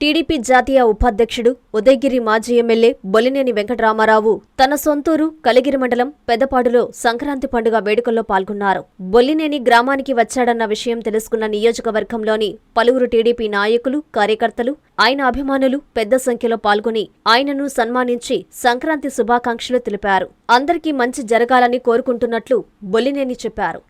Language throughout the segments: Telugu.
టీడీపీ జాతీయ ఉపాధ్యక్షుడు ఉదయగిరి మాజీ ఎమ్మెల్యే బొలినేని వెంకటరామారావు తన సొంతూరు కలిగిరి మండలం పెద్దపాడులో సంక్రాంతి పండుగ వేడుకల్లో పాల్గొన్నారు. బొల్లినేని గ్రామానికి వచ్చాడన్న విషయం తెలుసుకున్న నియోజకవర్గంలోని పలువురు టీడీపీ నాయకులు కార్యకర్తలు ఆయన అభిమానులు పెద్ద సంఖ్యలో పాల్గొని ఆయనను సన్మానించి సంక్రాంతి శుభాకాంక్షలు తెలిపారు. అందరికీ మంచి జరగాలని కోరుకుంటున్నట్లు బొల్లినేని చెప్పారు.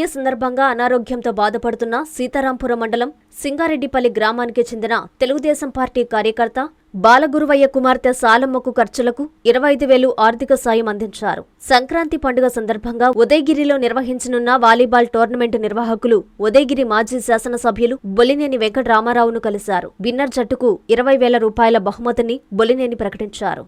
ఈ సందర్భంగా అనారోగ్యంతో బాధపడుతున్న సీతారాంపురం మండలం సింగారెడ్డిపల్లి గ్రామానికి చెందిన తెలుగుదేశం పార్టీ కార్యకర్త బాలగురువయ్య కుమార్తె సాలమ్మకు ఖర్చులకు ఇరవై ఐదు వేలు ఆర్థిక సాయం అందించారు. సంక్రాంతి పండుగ సందర్భంగా ఉదయగిరిలో నిర్వహించనున్న వాలీబాల్ టోర్నమెంటు నిర్వాహకులు ఉదయగిరి మాజీ శాసనసభ్యులు బొలినేని వెంకటరామారావును కలిశారు. విన్నర్ జట్టుకు ఇరవై వేల రూపాయల బహుమతిని బొలినేని ప్రకటించారు.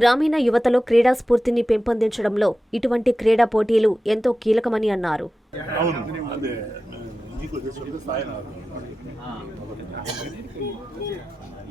గ్రామీణ యువతలో క్రీడా స్ఫూర్తిని పెంపొందించడంలో ఇటువంటి క్రీడా పోటీలు ఎంతో కీలకమని అన్నారు.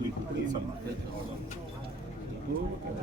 있었나?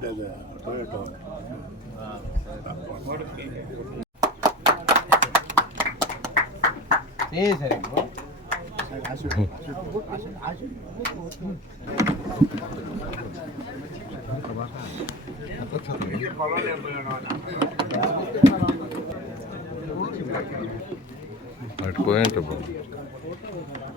네네, 토요토. 네 사람 뭐? 아실 아실 아실 아실 알 거야 또 뭐.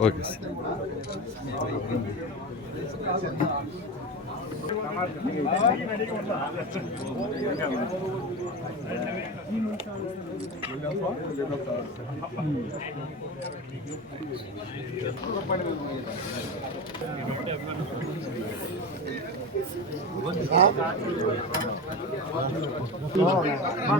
ಓಕೆ ಸರ್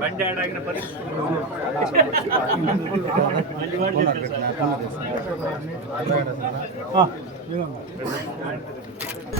బండి ఆడాగిన పరిస్థితి